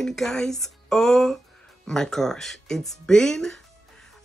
morning guys. Oh my gosh. It's been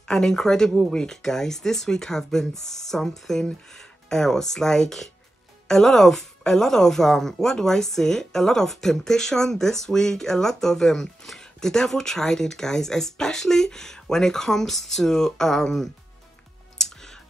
an incredible week guys. This week have been something else. Like a lot of a lot of um what do i say? A lot of temptation this week. A lot of um the devil tried it guys. Especially when it comes to um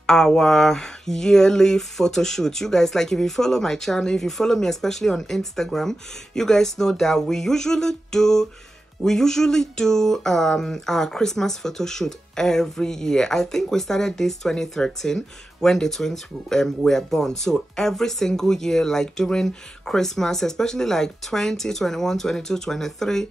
our yearly photo shoot. You guys like if you follow my channel if you follow me especially on instagram you guys know that we usually do we usually do um our christmas photo shoot every year. I think we started this 2013 when the twins um, were born. So every single year like during christmas especially like 20 21 22 23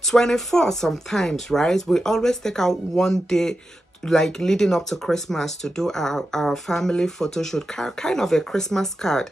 24 sometimes right we always take out one day like leading up to Christmas to do our, our family photo shoot, kind of a Christmas card,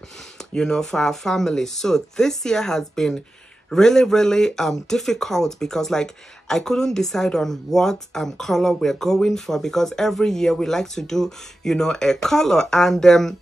you know, for our family. So this year has been really, really um difficult because like I couldn't decide on what um color we're going for because every year we like to do, you know, a color and um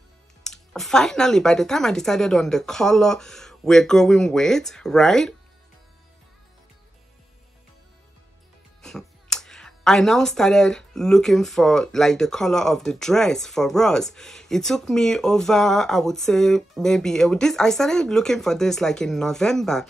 finally by the time I decided on the color we're going with, right? I now started looking for like the color of the dress for us. It took me over, I would say maybe this. I started looking for this like in November,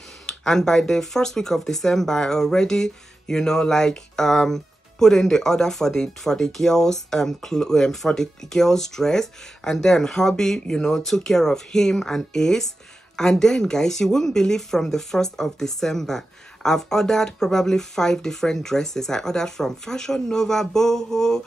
and by the first week of December, I already, you know, like um put in the order for the for the girls um, um for the girls dress, and then hubby, you know, took care of him and Ace, and then guys, you wouldn't believe from the first of December I've ordered probably five different dresses. I ordered from Fashion Nova, Boohoo,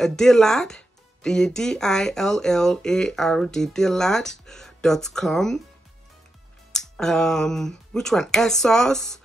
uh, Dillard, D-I-L-L-A-R-D, Dillard.com. Um, which one? ASOS.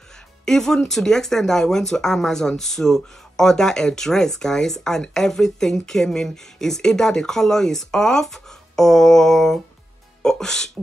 Even to the extent that I went to Amazon to order a dress, guys, and everything came in. Is either the color is off or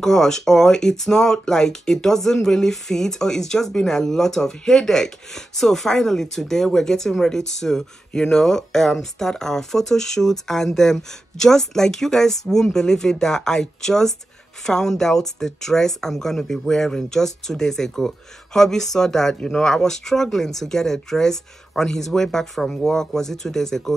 gosh or it's not like it doesn't really fit or it's just been a lot of headache. So finally today we're getting ready to you know um start our photo shoot and um just like you guys won't believe it that i just found out the dress I'm going to be wearing just two days ago. Hobby saw that, you know, I was struggling to get a dress on his way back from work. Was it two days ago?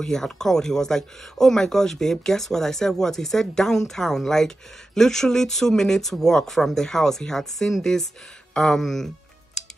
He had called. He was like, oh my gosh, babe, guess what? I said, what? He said downtown, like literally two minutes walk from the house. He had seen this, um,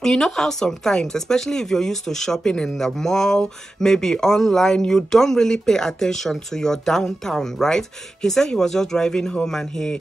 you know how sometimes especially if you're used to shopping in the mall maybe online you don't really pay attention to your downtown right he said he was just driving home and he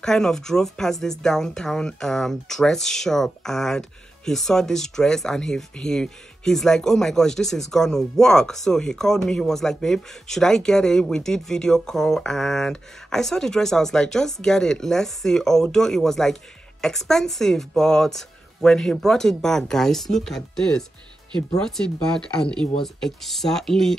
kind of drove past this downtown um, dress shop and he saw this dress and he he he's like oh my gosh this is gonna work. So he called me. He was like babe should i get it? We did video call and i saw the dress. I was like just get it. Let's see. Although it was like expensive but when he brought it back guys look at this. He brought it back and it was exactly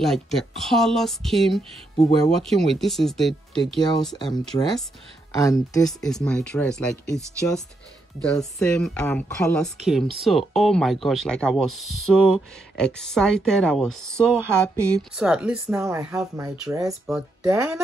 like the color scheme we were working with. This is the the girl's um dress and this is my dress. Like it's just the same um color scheme. So oh my gosh like i was so excited. I was so happy. So at least now i have my dress but then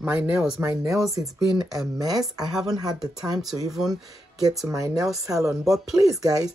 my nails my nails it's been a mess. I haven't had the time to even get to my nail salon. But please guys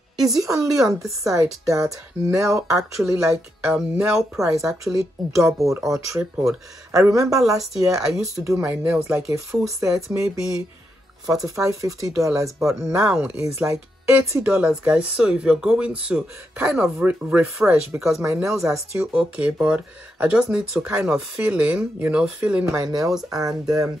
is it only on this side that nail actually like um nail price actually doubled or tripled? I remember last year i used to do my nails like a full set maybe 45 50 dollars but now is like 80 dollars guys. So if you're going to kind of re refresh because my nails are still okay but i just need to kind of fill in you know fill in my nails and um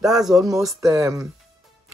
that's almost um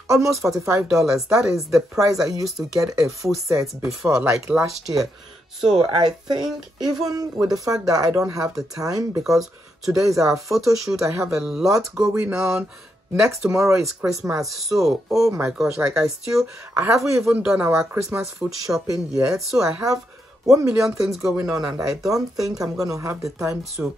almost $45 that is the price i used to get a full set before like last year. So i think even with the fact that i don't have the time because today is our photo shoot i have a lot going on. Next tomorrow is christmas. So oh my gosh like i still i haven't even done our christmas food shopping yet. So i have one million things going on and i don't think i'm gonna have the time to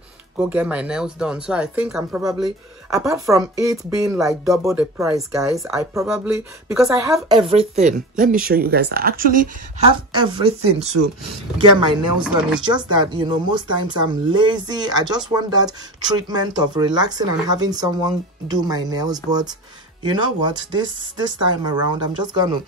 go get my nails done. So i think i'm probably apart from it being like double the price guys i probably because i have everything. Let me show you guys. I actually have everything to get my nails done. It's just that you know most times i'm lazy. I just want that treatment of relaxing and having someone do my nails. But you know what? This this time around i'm just gonna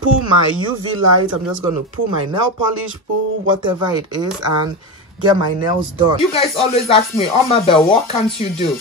pull my uv light. I'm just gonna pull my nail polish pull whatever it is and get my nails done. You guys always ask me oh my bell what can't you do?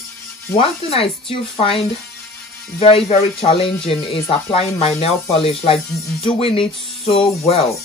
One thing i still find very very challenging is applying my nail polish like doing it so well.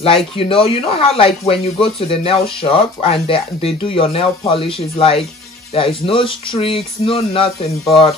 Like you know you know how like when you go to the nail shop and they, they do your nail polish is like there is no streaks no nothing but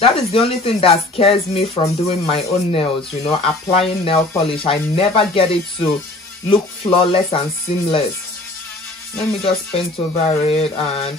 that is the only thing that scares me from doing my own nails you know applying nail polish i never get it to look flawless and seamless let me just paint over it and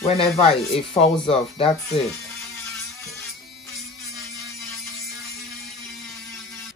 whenever it falls off that's it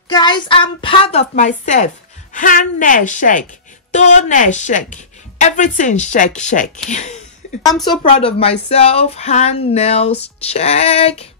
Guys, I'm proud of myself. Hand nail shake, toe nail shake, everything shake, shake. I'm so proud of myself. Hand nails check,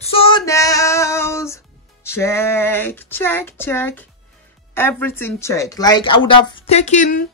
toe nails check, check, check, everything check. Like I would have taken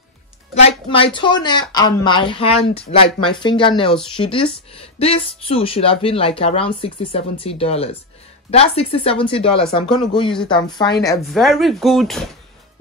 like my toenail and my hand like my fingernails should this these two should have been like around 60 70 dollars that 60 70 dollars i'm gonna go use it and find a very good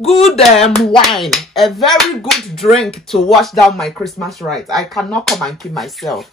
good um wine. A very good drink to wash down my christmas rites i cannot come and keep myself.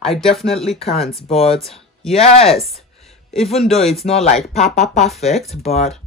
I definitely can't but yes. Even though it's not like papa perfect but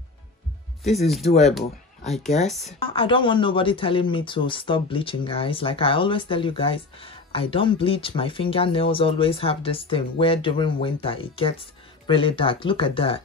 this is doable i guess. I don't want nobody telling me to stop bleaching guys. Like i always tell you guys i don't bleach. My fingernails always have this thing where during winter it gets really dark. Look at that.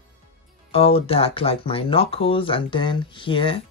All dark like my knuckles and then here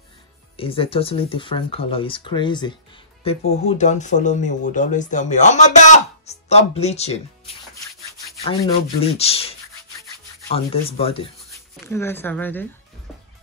is a totally different color. It's crazy. People who don't follow me would always tell me oh my god stop bleaching. I know bleach on this body. You guys are ready?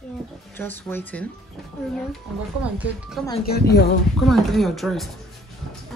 Yeah. just waiting? Mm -hmm. come and get come and get your come and get your dress.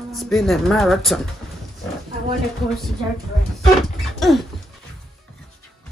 It's been a marathon. I want to go see your dress.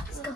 Let's go.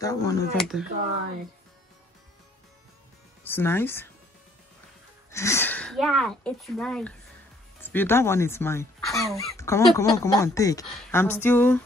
that one over there. God. It's nice. yeah, it's nice. It's. That one is mine. Oh. Come on, come on, come on, take. I'm oh. still.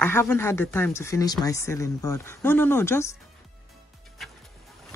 I haven't had the time to finish my selling, but no, no, no, just.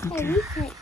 Okay.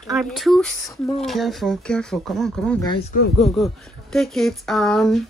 I'm too small. Careful, careful. Come on, come on, guys. Go, go, go. Take it. Um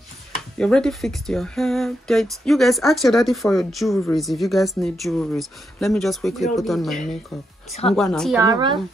you already fixed your hair you guys ask your daddy for your jewelries if you guys need jewelries let me just quickly put on my makeup tiara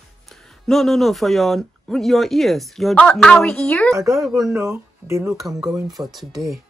no no no for your your ears your, oh, your, our ears? I don't even know the look i'm going for today.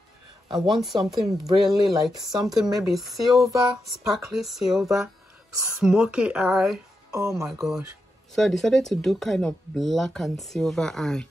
I want something really like something maybe silver sparkly silver smoky eye. Oh my gosh. So i decided to do kind of black and silver eye.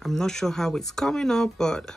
I'm not sure how it's coming up but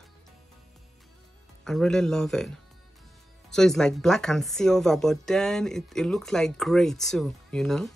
I really love it. So it's like black and silver, but then it, it looks like gray too, you know?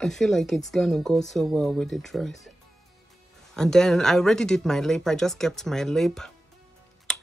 I feel like it's gonna go so well with the dress. And then I already did my lip. I just kept my lip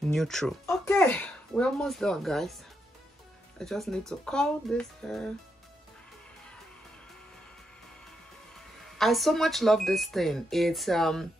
neutral. Okay, we're almost done, guys. I just need to curl this hair. I so much love this thing. It's um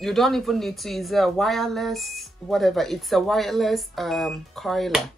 you don't even need to use a wireless whatever it's a wireless um curler.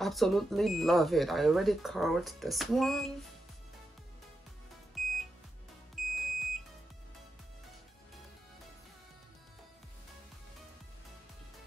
absolutely love it i already curled this one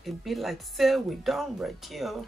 it bit like say we done right here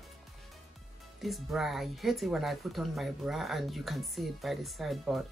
this bra i hate it when i put on my bra and you can see it by the side but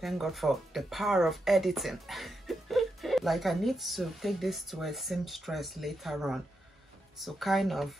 thank god for the power of editing. Like I need to take this to a seamstress later on. So kind of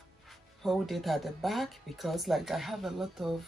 hold it at the back because like I have a lot of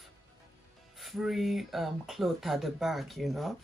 free um, cloth at the back you know?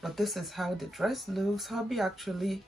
But this is how the dress looks. Hubby actually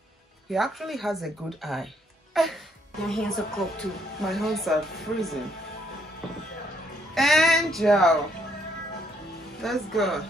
he actually has a good eye my hands are cold too my hands are freezing angel let's go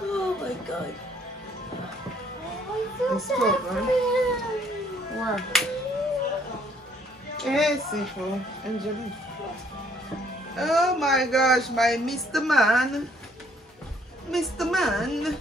oh my god it's cold, right? Wow. Hey, Sifu. Angeline. Oh my gosh, my Mr. Man. Mr. Man.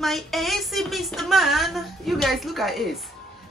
My AC Mr. Man. You guys look at Ace.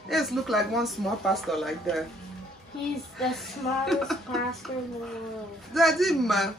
Ace look like one small pastor like that. He's the smartest pastor in the world. Daddy ma.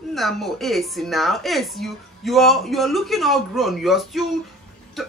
Namo Ace now. Ace, you you are you are looking all grown. You are still t-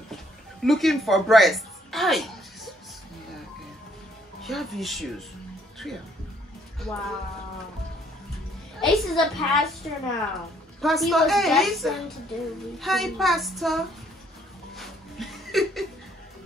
looking for breasts. Hi. You have issues. Yeah. Wow. Ace is a pastor now. Pastor He was Ace. destined to do. Hi, Pastor.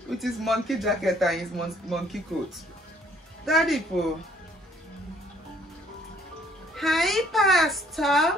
With his monkey jacket and his mon- monkey coat. Daddy po. Hi, Pastor.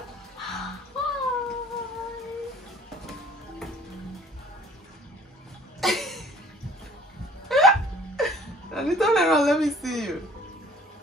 Daddy, turn around. Let me see you.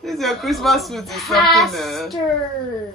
This is your Christmas suit. Is something. Uh, Pastor.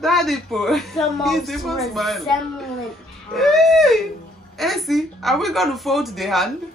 Daddy po. The most He's even smiling. Hey, Essie, are we gonna fold the hand?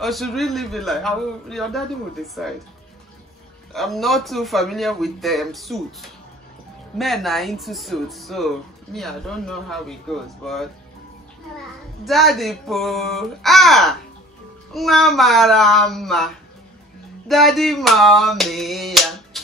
Or should we leave it like how your daddy will decide? I'm not too familiar with them suits. Men are into suits, so me, I don't know how it goes, but Daddy po ah nwa mara mma Daddy mommy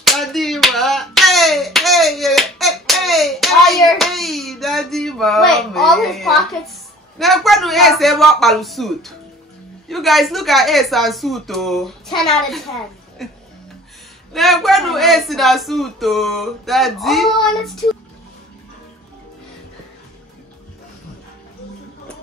Daddy ma hey hey hey hey hey hey, hey Daddy mommy Wait, all his pockets. na-ekwenu Ace ebe ọ kparụ suit you guys look at Ace and suit o 10 out of 10. na-ekwenu Ace na suit o daddy Oh, it's too.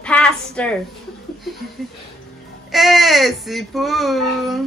Pastor. Ace po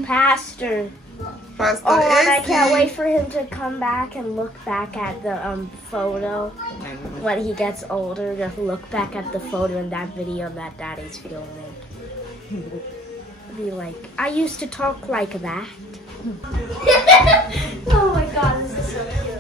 Pastor. Pastor Oh, and I can't wait for him to come back and look back at the um photo when he gets older. To look back at the photo in that video that Daddy's filming. Be like, I used to talk like that. oh my God, this is so cute.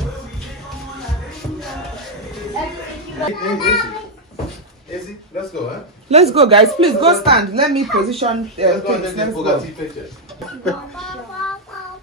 Izzy, let's go, huh? let's go guys please go stand let me position uh, Let's go and take the Bugatti pictures.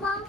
Man,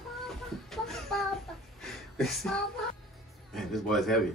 this boy is heavy.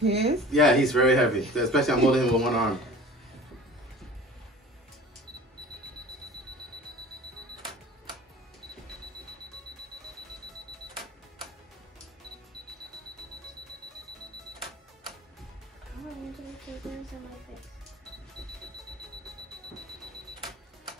yes Yeah, he's very heavy. Especially I'm holding him with one arm.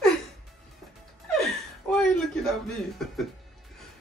why are you looking at me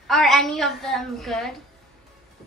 Are any of them good?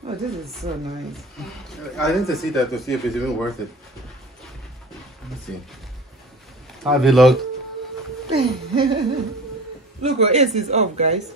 oh this is so nice I need to see that to see if it's even worth it. Let's see. How have you looked? look oh, Ace is off guys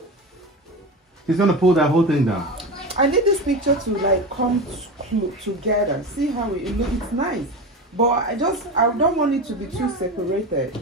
He's gonna pull that whole thing down. I need this picture to like come to, together. See how it look. It's nice, but I just I don't want it to be too separated.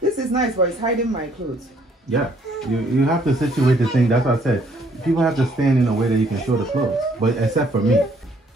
This is nice, but it's hiding my clothes. Yeah, you you have to situate the thing. That's what I said. People have to stand in a way that you can show the clothes, but except for me.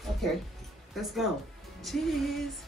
Okay, let's go. Cheese.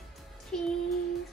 Cheese.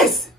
Ace.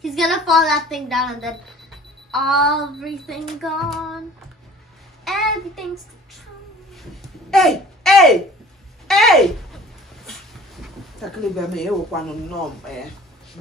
He's gonna fall that thing down and then everything gone. Everything's Hey, hey, hey. Takele bịa ma ewekwanụ nnọọ eh,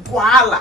gwala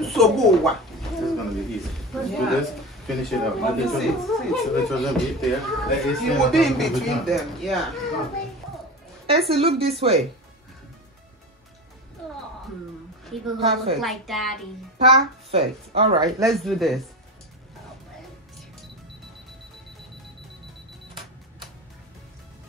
nsogbu ụwa. This is gonna be easy. Let's do this. Finish it up. Let the Sit, children, sit. so the children there. Let it You will be in between them, yeah. Ace, look this way. People who Perfect. look like daddy. Perfect. All right, let's do this.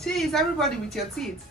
Cheese, everybody with your teeth.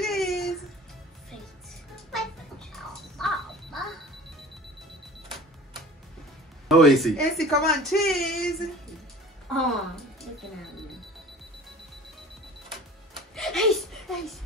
Cheese. Oh, AC. Ace, come on, cheese. Oh, looking at me. Nice, nice.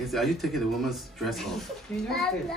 AC, are you taking the woman's dress off? You just did.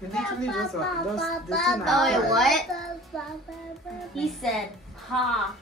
You literally just, just this Oh, wait, what? He said, ha.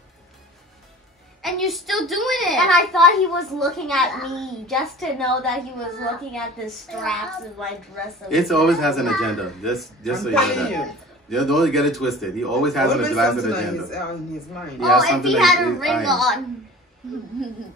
And you're still doing it. And I thought he was looking at me just to know that he was looking at the straps of my dress. It always has an agenda. Just, just so I'm you know that. you. Just don't get it twisted. He always has Always a glass something on agenda. his, on his mind. Yeah, oh, if something he like had a ring I- on.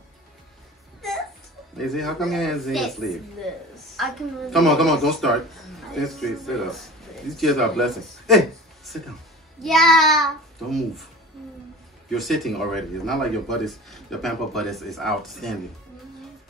Izzy, how come your hands in your sleeve? This. I can really Come on, come on, don't start. Stand straight, sit up. These chairs are a blessing. Hey, sit down. Yeah. Don't move. You're sitting already. It's not like your butt is, your pamper butt is, is out standing.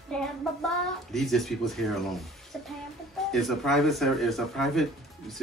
Pampa Leave these people's hair alone. It's a pampa It's a private, ser- it's a private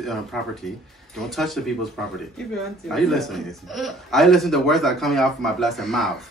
uh, property. Don't touch the people's property. If you want to. Are you listening? Izzy? Are you listening to words that are coming out from my blessed mouth?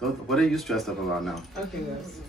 Don't, what are you stressed up about now? Okay, guys.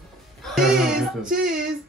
Cheese, cheese.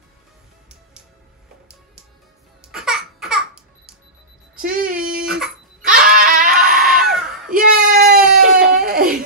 Cheese. Ah! Yay!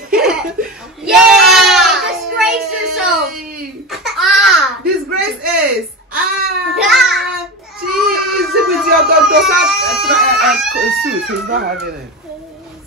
Yeah! Disgrace yourself! Ah! Disgrace is. Ah! Cheese with your doctor uh, uh, suit. He's not having it.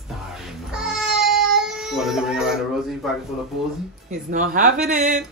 Sorry, man. Want to do ring around the rosy pocket full of posy? He's not having it.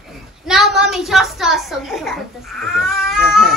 Now, mommy, just us so we can put this. Uh-huh.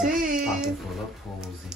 Cheese. Pocket full of posy.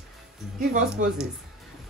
Give us poses.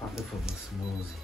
Pocket full of smoothie.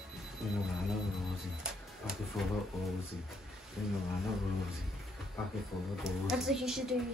You know, I know rosy. Pocket full of posy. You know, I know rosy. Pocket full of posy. That's what you should do.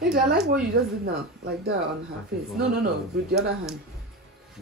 Hey, I like what you just did now, like that on her face. No, no, no, with the other hand.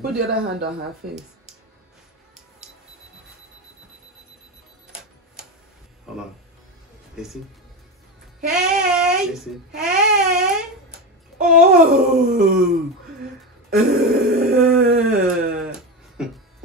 Put the other hand on her face. Hold on. Casey? Hey, Casey? hey. Oh. Uh.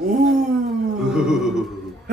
Ooh. Ooh.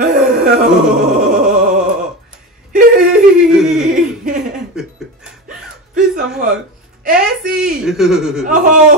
Piece of work. AC. Oh.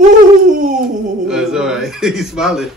Ooh. That's alright. He's smiling.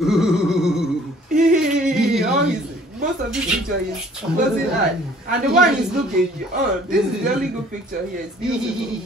Ooh. oh, he's, most of this picture is closing eye. And the one he's looking, oh, this is the only good picture here. It's beautiful.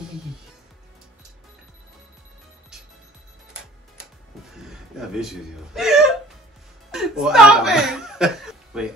You have issues, yo. Or Stop Adam. Wait.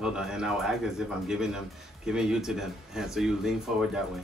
Hold on, and I'll act as if I'm giving them, giving you to them. And so you lean forward that way.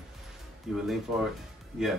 You will lean forward. Yeah.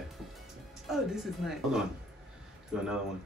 Oh, this is nice. Hold on. Do another one.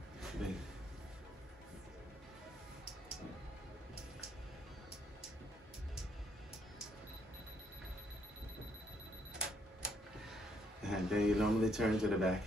And then you normally turn to the back.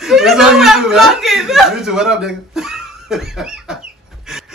That's know all you do, man. YouTube, what up, nigga?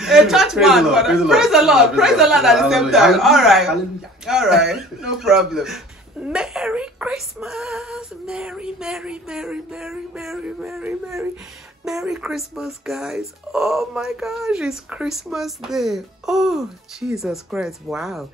A church Praise the man. Lord, what- praise the Lord. Praise the Lord. Praise the Lord at the same Hallelujah. time. All right. Hallelujah. All right. No problem. Merry Christmas. Merry, merry, merry, merry, merry, merry, merry. Merry Christmas, guys. Oh my gosh, it's Christmas Day. Oh, Jesus Christ. Wow.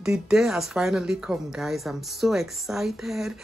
The day has finally come, guys. I'm so excited.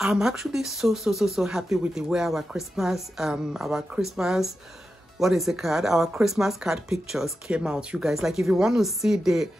I'm actually so so so so happy with the way our Christmas um our Christmas what is it called our Christmas card pictures came out you guys like if you want to see the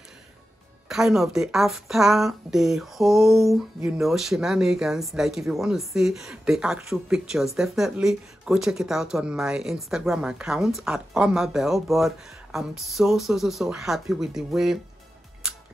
kind of the after the whole you know shenanigans like if you want to see the actual pictures definitely go check it out on my instagram account at omabelle but i'm so so so so happy with the way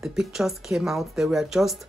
the pictures came out they were just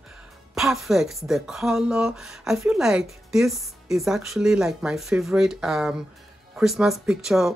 perfect. The color i feel like this is actually like my favorite um christmas picture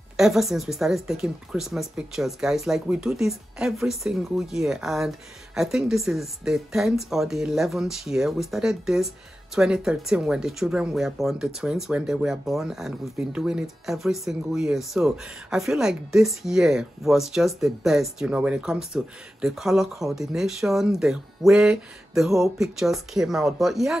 ever since we started taking christmas pictures guys. Like we do this every single year and i think this is the 10th or the 11th year we started this 2013 when the children were born the twins when they were born and we've been doing it every single year. So i feel like this year was just the best you know when it comes to the color coordination the way the whole pictures came out. But yeah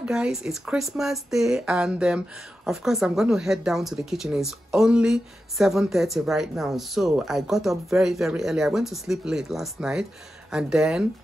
guys it's christmas day and um of course i'm going to head down to the kitchen. It's only 7:30 right now. So i got up very very early. I went to sleep late last night and then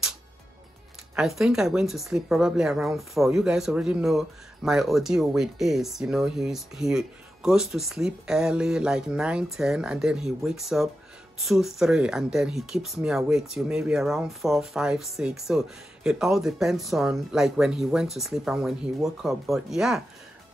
I think I went to sleep probably around four. You guys already know my ordeal with Ace. You know, he's he goes to sleep early, like 9, 10, and then he wakes up 2, 3, and then he keeps me awake till maybe around 4, 5, 6. So it all depends on like when he went to sleep and when he woke up. But yeah,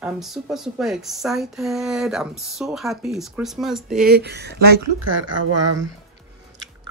I'm super, super excited. I'm so happy it's Christmas Day. Like, look at our um,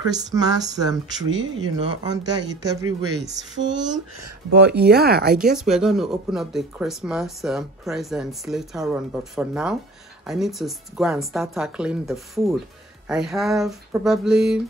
Christmas um, tree, you know, under it everywhere is full. But yeah, I guess we're going to open up the Christmas um, presents later on. But for now, I need to go and start tackling the food. I have probably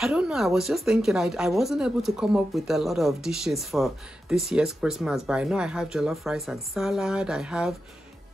I don't know. I was just thinking I, I wasn't able to come up with a lot of dishes for this year's Christmas, but I know I have jollof rice and salad. I have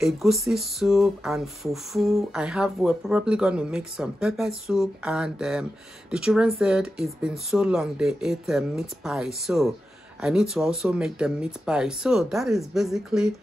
egusi soup and fufu. I have we're probably going to make some pepper soup and um, the children said it's been so long they ate um, meat pie, so I need to also make the meat pie. So that is basically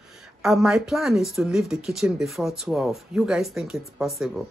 uh, my plan is to leave the kitchen before 12. You guys think it's possible?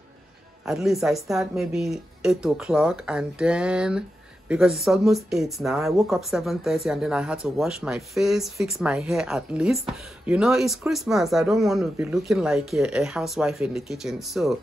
at least I start maybe eight o'clock and then because it's almost eight now. I woke up seven thirty and then I had to wash my face, fix my hair at least. You know, it's Christmas. I don't want to be looking like a, a housewife in the kitchen. So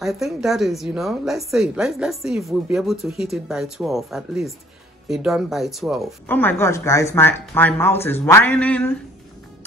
I think that is, you know, let's see. let's let's see if we'll be able to hit it by twelve at least. Be done by twelve. Oh my gosh, guys, my my mouth is whining.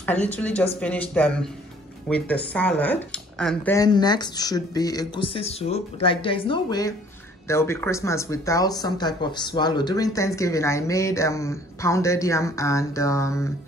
I literally just finished them with the salad and then next should be egusi soup like there's no way there will be christmas without some type of swallow. During thanksgiving i made um pounded yam and um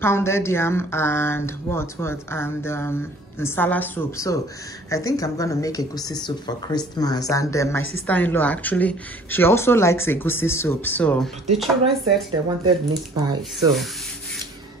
pounded yam and what what and um salad soup. So i think i'm gonna make egusi soup for christmas. And then my sister-in-law actually she also likes egusi soup. So the children said they wanted meat pie. So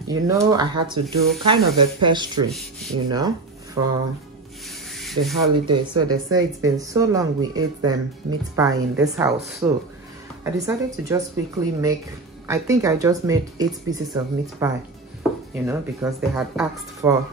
you know i had to do kind of a pastry you know for the holiday. So they say it's been so long we ate them meat pie in this house. So i decided to just quickly make i think i just made eight pieces of meat pie you know because they had asked for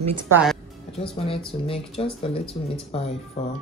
meat pie. I just wanted to make just a little meat pie for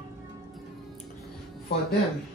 for them.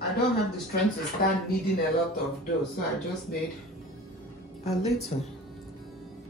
I don't have the strength to stand kneading a lot of dough so i just made a little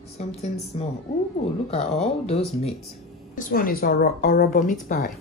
something small. Ooh, look at all those meat this one is oro orobo meat pie.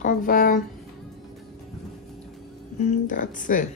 Cover. Mm, that's it.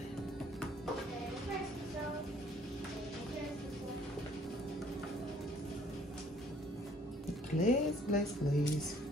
Please please please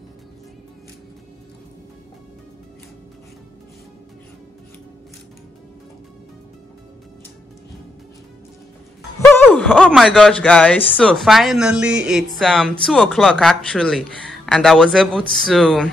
oh my gosh guys. So finally it's um two o'clock actually and i was able to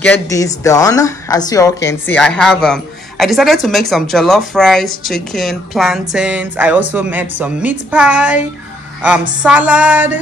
get this done. As you all can see i have um i decided to make some jollof rice chicken plantains. I also made some meat pie um salad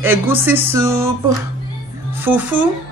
egusi soup fufu.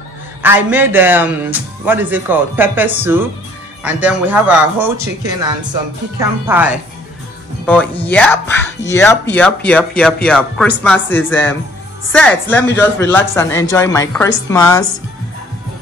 I made um what is it called? Pepper soup. And then we have our whole chicken and some pecan pie but yep yep yep yep yep yep christmas is um set let me just relax and enjoy my christmas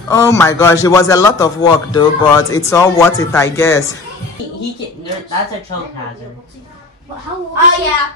oh my gosh it was a lot of work though but it's all worth it i guess He, he can, that's a choke hazard. But how Oh, yeah.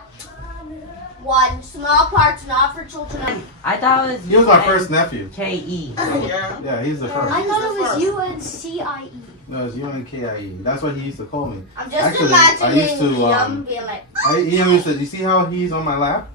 One. Small parts not for children. I thought it was He was my first nephew. K-E. yeah Yeah, he's the first. I thought it was U N C I E. No, it's Young UNKIE. That's what he used to call me. I'm just Actually, I imagining used to, Liam um, being like, oh, I, Ian used to, you see how he's on my lap?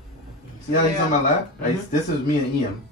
See how he's on my lap? I, this is me and Ian.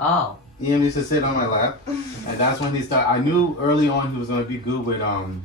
Oh. Ian used to sit on my lap, and that's when he started. I knew early on he was going to be good with um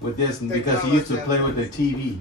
with this because he used to play with the TV.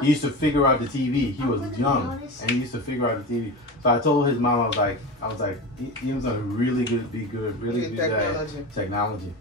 He used to figure out the TV. He was young, and he used to figure out the TV. So I told his mom, I was like, I was like, "I- Ian's gonna really good, be good, really Good good at technology. technology.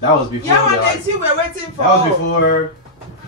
That was before. yeah the, what like, they see waiting for that was before.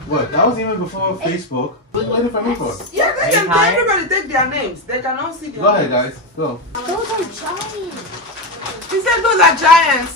What? That was even before Facebook. What are waiting for me for? yeah they can tired? everybody take their names they can all see their Go ahead, names. guys. Go. those are giants. he said those are giants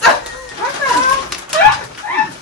what the hell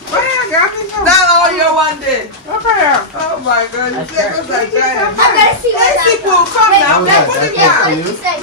Where you got me from? That's all your one day. Okay. Oh my god, you said fair. those are giants. I'm gonna see what Hey, that people, come Wait, now. What was Then that? put it down. for What you? did you say?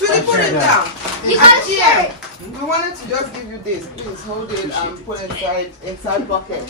Sweetie, put it down. You gotta share it. We wanted to just give you this. Please hold it and put it inside inside bucket.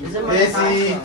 Is it my Casey.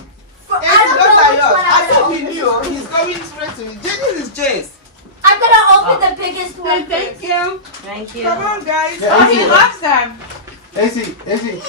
For, Yes, I don't those know are which yours. one I I'm thought gonna we open. knew. He's going straight to it. This is Jace. I'm gonna open the biggest one. Thank you. Thank you. Come on, guys. Yeah, Oh, he loves them. AC, AC, look,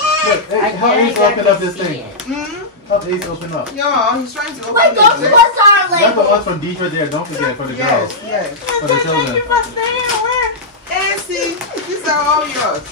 I hey, how can't Ace open up this thing? it. Mm-hmm. Help Ace open up. Yeah, he's trying to open Wait, it. those Jace. ones are That's the labeled. ones from Deidre there, don't forget, for the Yes, girls. yes. For the children. Thank you for staying away. AC, these are all yours.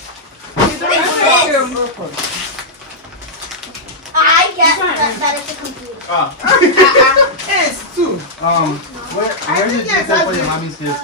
I guess that, that is a computer. Ah. It's two. Um, where, I where think did you yes, take I for your did. mommy's gift?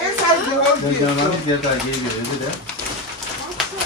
Inside the whole The, the gift. mommy's gift I gave you, is it there?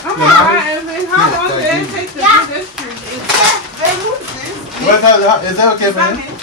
Oh Yeah, my mommy. God, how long did it take to Yeah. do this tree? Remove this. What's that, is that okay for Mommy. you?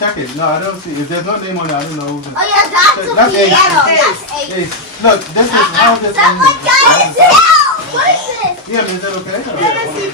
Check it. No, I don't see. If there's no name on it, I don't know who's it. Oh yeah, that's a That's eight. piano. That's eight. Hey, look, this is how this Someone guys ended. help! What is this? Yeah, is that okay? Let us see.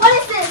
What is this?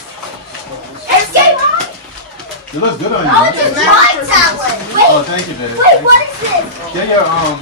Escape room? It looks good on you. Oh, it's a drawing tablet. Oh, thank you, baby. wait, what is this? Yeah, yeah, um,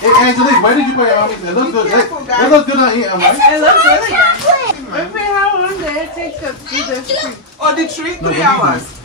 hey, Angelique, where did you put your mommy's? It looks good. It, careful, guys. it looks good on you, It's right? It looks drawing really tablet. Evan, how long did it take to do this tree? Oh, the tree? Three what hours.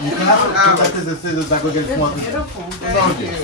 You can have it come the scissors that go get small. What's Beautiful. wrong with you?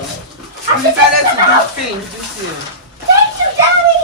I decided to do things this year. Thank you, Daddy.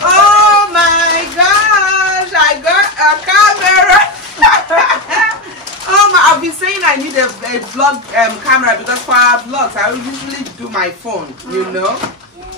Oh my gosh, I got a camera. oh my, I've been saying I need a, a vlog um, camera because for our vlogs, I usually do my phone, you know.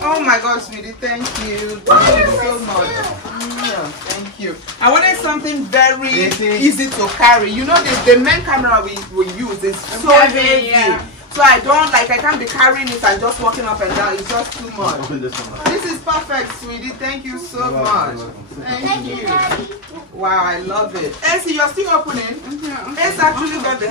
Oh my gosh, sweetie, thank you. Thank you so much. Yeah, thank you. I wanted something very Easy. easy to carry. You know, the, the main camera we, we use is so Heavy, heavy. yeah. So I don't like, I can't be carrying it and just walking up and down. It's just too much. Open this one. up. This is perfect, sweetie. Thank you so You're much. you're welcome. Thank you, Wow, I love it. Elsie, you're still opening. Yeah. Ace actually got the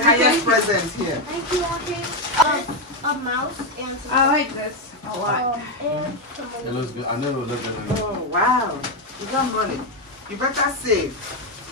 highest present here. Thank you, Auntie. A, a mouse and. I like this a lot. Oh, It looks good. I know it will look good on you. Oh, wow. You got money. You better save.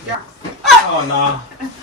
Yeah. Ah! Oh, no.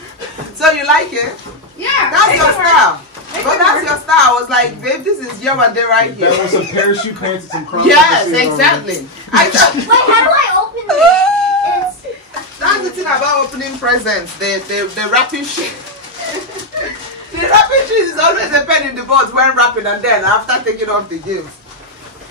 So you like it? Yeah. That's your style. It But that's your style. I was like, babe, this is your one day right here. That was some parachute pants and some crop Yes, exactly. I thought, Wait, how do I open this? It's. that's the thing about opening presents. The the, the wrapping sheet. the wrapping sheet is always a pen in the box when wrapping and then after taking off the gift.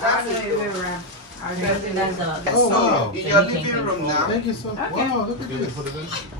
I That's know it. they. I That's got a, it. That's Oh, wow. in your living room now. Thank you so much. Okay. Wow, look at this.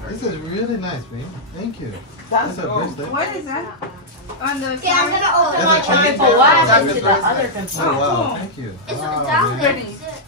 This is really nice, man. Thank you. That's That's a cool. bracelet. What is that? On the Okay, I'm gonna open oh, That's a my chain. oh, what happened the to the bracelet. other Oh, wow. cool. Thank you. It's Wow, down there.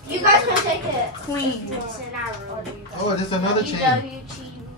You guys can take it. Clean. It's in our room. Oh, there's another chain.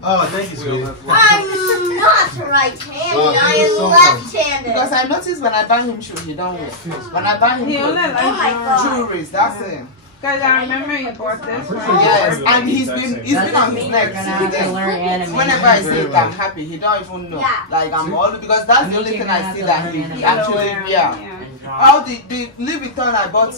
EWG. Oh, thank you, sweetie. I'm not right-handed. Oh, I am so left-handed. Because I noticed when I buy him shoes, he don't wear. When I buy him He only clothes, likes Oh jewelry, that's it. Because I remember you bought this pretty one. Yes, and he's been he's been on Doesn't his mean neck gonna since have to then. learn animation. Whenever I see say it. I'm happy. He don't even know. Yeah. Like I'm all because that's the only thing I see that he, he animation. actually Yeah. Yeah. And the the Louis Vuitton I bought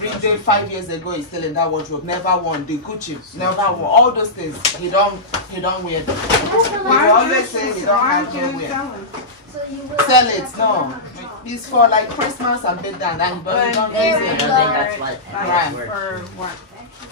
Ringo five years ago is still in that wardrobe. Never worn. the Gucci. Never worn. all those things. He don't he don't wear them. Why You always you- say you don't why have don't you nowhere. sell it? So you Sell it no. It's for like Christmas and birthday and that, but he don't use it. don't think that's what Like, Right. for what?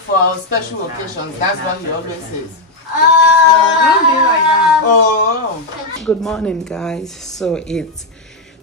for special occasions. That's what he always says. Don't be like that. Oh. Good morning, guys. So it's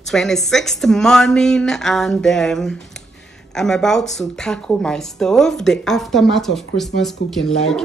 26th morning, and um, I'm about to tackle my stove. The aftermath of Christmas cooking. Like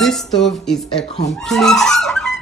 this stove is a complete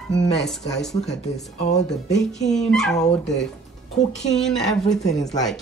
mess, guys. Look at this. All the baking, all the cooking, everything is like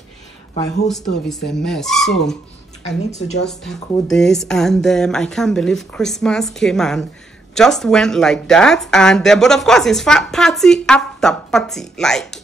my whole stove is a mess. So I need to just tackle this, and um, I can't believe Christmas came and just went like that. And uh, but of course, it's party after party, like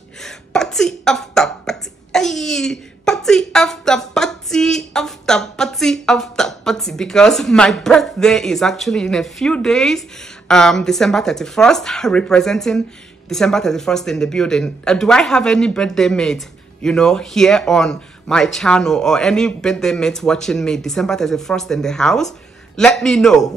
party after party. Hey, party after party after party after party because my birthday is actually in a few days, um, December 31st, representing December 31st in the building. Uh, do I have any birthday mate, you know, here on my channel or any birthday mates watching me December 31st in the house? Let me know.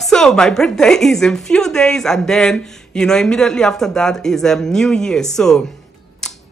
So my birthday is in few days and then, you know, immediately after that is um, New Year. So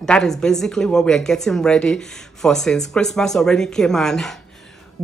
that is basically what we are getting ready for since Christmas already came and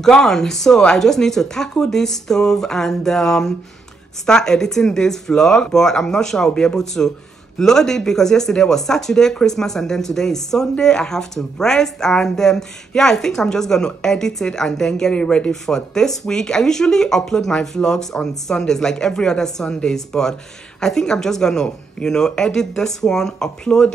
gone. So I just need to tackle this stove and um, start editing this vlog. But I'm not sure I'll be able to load it because yesterday was Saturday, Christmas, and then today is Sunday. I have to rest. And um, yeah, I think I'm just going to edit it and then get it ready for this week. I usually upload my vlogs on Sundays, like every other Sundays. But I think I'm just going to, you know, edit this one, upload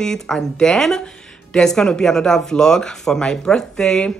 it, and then there's going to be another vlog for my birthday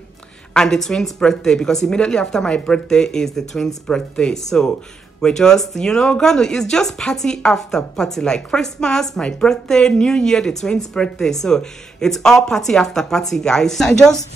and the twins birthday because immediately after my birthday is the twins birthday so we're just you know gonna it's just party after party like christmas my birthday new year the twins birthday. So it's all party after party guys. I just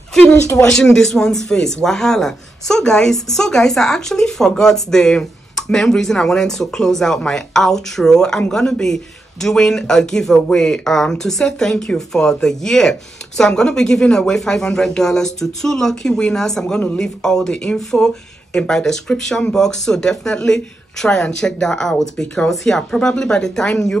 finished washing this one's face wahala. So guys so guys i actually forgot the main reason i wanted to close out my outro. I'm gonna be doing a giveaway um to say thank you for the year. So i'm going to be giving away 500 dollars to two lucky winners. I'm going to leave all the info in my description box so definitely try and check that out because yeah probably by the time you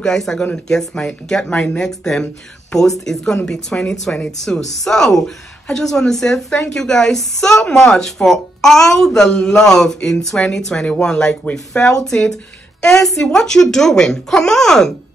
guys are going to get my get my next um post is going to be 2022 so i just want to say thank you guys so much for all the love in 2021 like we felt it. AC, what you doing? Come on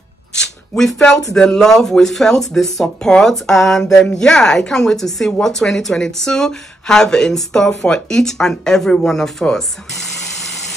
we felt the love we felt the support and um, yeah i can't wait to see what 2022 have in store for each and every one of us.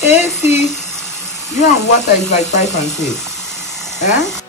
AC, you and water is like five and six eh